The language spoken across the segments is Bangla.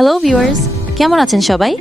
হ্যালো ভিউয়ার্স কেমন আছেন সবাই?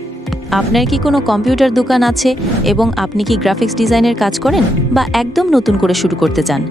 আপনার কি কোনো কম্পিউটার দোকান আছে এবং আপনি কি গ্রাফিক্স ডিজাইনের কাজ করেন বা একদম নতুন করে শুরু করতে চান?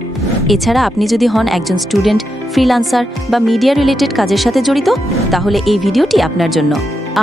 এছাড়া আপনি যদি হন একজন স্টুডেন্ট ফ্রিল্যান্সার বা মিডিয়া রিলেটেড কাজের সাথে জড়িত, তাহলে এই ভিডিওটি আপনার জন্য।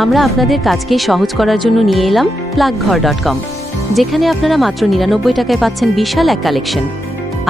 আমরা আপনাদের কাজকে সহজ করার জন্য নিয়ে এলাম প্লাগঘর ডট কম যেখানে আপনারা মাত্র নিরানব্বই টাকায় পাচ্ছেন বিশাল এক কালেকশন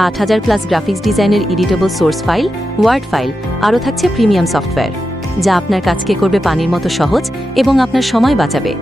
আট হাজার প্লাস গ্রাফিক্স ডিজাইনের editable source file word file আরও থাকছে প্রিমিয়াম সফটওয়্যার যা আপনার কাজকে করবে পানির মতো সহজ এবং আপনার সময় বাঁচাবে।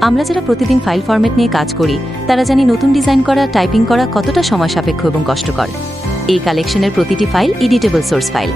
আমরা যারা প্রতিদিন ফাইল ফরম্যাট নিয়ে কাজ করি, তারা জানি নতুন ডিজাইন করা, টাইপিং করা কতটা সময় সাপেক্ষ এবং কষ্টকর। এই কালেকশনের প্রতিটি ফাইল এডিটেবল সোর্স ফাইল।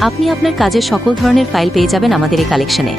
আপনি আপনার কাজের সকল ধরনের ফাইল পেয়ে যাবেন আমাদের এই কালেকশনে।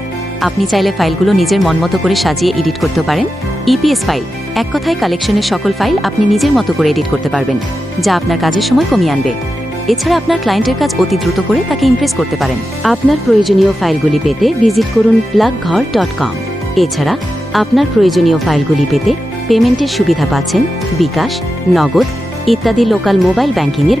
আপনি চাইলে ফাইলগুলো নিজের মনমতো করে সাজিয়ে এডিট করতে পারেন। ইপিএস ফাইল, এক কথায় কালেকশনের সকল ফাইল আপনি নিজের মতো করে এডিট করতে পারবেন, যা আপনার কাজের সময় কমিয়ে আনবে। এছাড়া আপনার ক্লায়েন্টের কাজ অতি দ্রুত করে তাকে ইমপ্রেস করতে পারেন। আপনার প্রয়োজনীয় ফাইলগুলি পেতে ভিজিট করুন প্লাগঘর ডট কম এছাড়া, আপনার প্রয়োজনীয় ফাইলগুলি পেতে পেমেন্টের সুবিধা পাচ্ছেন বিকাশ, নগদ ইত্যাদি লোকাল মোবাইল ব্যাংকিংয়ের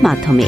মাধ্যমে।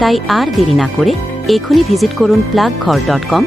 তাই আর দেরি না করে এখনই ভিজিট করুন প্লাগঘর ডট কম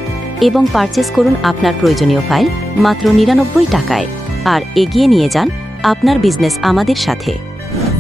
এবং পারচেস করুন আপনার প্রয়োজনীয় ফাইল মাত্র নিরানব্বই টাকায়। আর এগিয়ে নিয়ে যান আপনার বিজনেস আমাদের সাথে।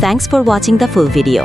Thanks for watching the full video